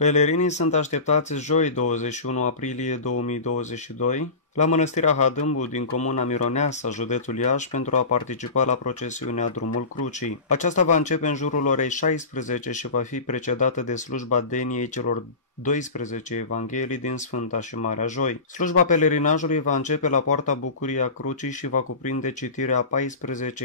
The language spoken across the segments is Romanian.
Pelerinii sunt așteptați joi 21 aprilie 2022 la Mănăstirea Hadâmbu din comuna Mironeasa, județul Iași, pentru a participa la procesiunea Drumul Crucii. Aceasta va începe în jurul orei 16 și va fi precedată de slujba deniei celor 12 Evanghelii din Sfânta și Marea Joi. Slujba pelerinajului va începe la Poarta Bucurii a Crucii și va cuprinde citirea 14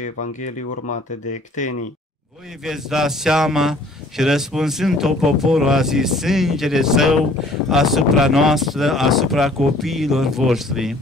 Evanghelii urmate de ectenii. Voi veți da seama și răspunsând tot poporul a zis sângele său asupra noastră, asupra copiilor voștri.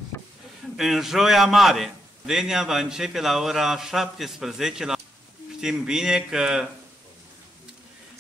În joia mare, Venia va începe la ora 17. La... Știm bine că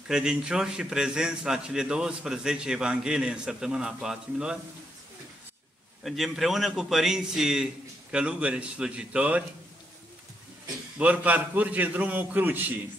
credincioșii prezenți la cele 12 Evanghelii în săptămâna patimilor, împreună cu părinții călugări și slujitori, vor parcurge drumul crucii.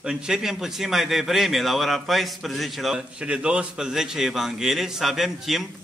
Începem puțin mai devreme, la ora 14, la cele 12 Evanghelii, să avem timp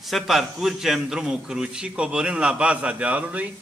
să parcurgem drumul crucii, coborând la baza dealului,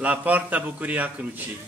la poarta Bucuria Crucii.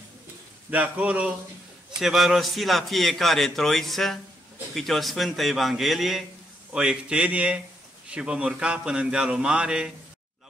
De acolo se va rosti la fiecare troiță câte o Sfântă Evanghelie, o ectenie și vom urca până în dealul mare, la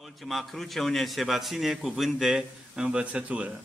ultima cruce unde se va ține cuvânt de învățătură.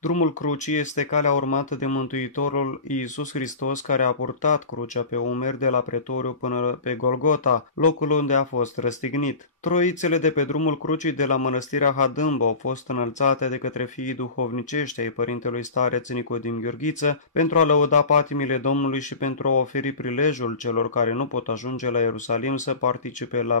Drumul crucii este calea urmată de Mântuitorul Iisus Hristos care a purtat crucea pe umeri de la pretoriu până pe Golgota, locul unde a fost răstignit. Troițele de pe drumul crucii de la mănăstirea Hadâmbă au fost înălțate de către fiii duhovnicești ai părintelui stareț Nicodim Gheorghiță pentru a lăuda patimile Domnului și pentru a oferi prilejul celor care nu pot ajunge la Ierusalim să participe la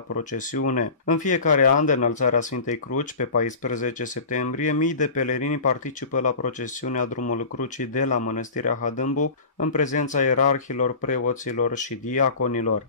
procesiune. În fiecare an de înălțarea Sfintei Cruci, pe 14 septembrie, mii de pelerini participă la procesiunea drumul crucii de la mănăstirea Hadâmbu în prezența ierarhilor, preoților și diaconilor.